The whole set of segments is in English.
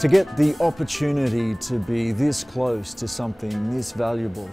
To get the opportunity to be this close to something this valuable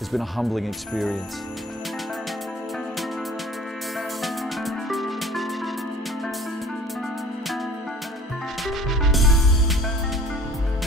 has been a humbling experience.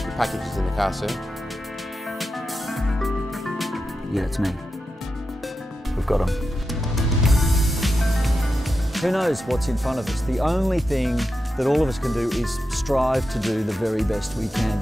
The package is in the car, sir. Yeah, it's me. We've got him. Who knows what's in front of us? The only thing that all of us can do is strive to do the very best we can.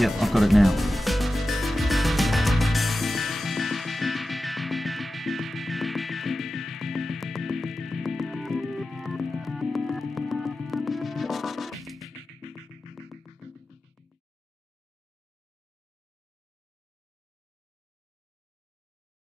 Yep, I've got it now.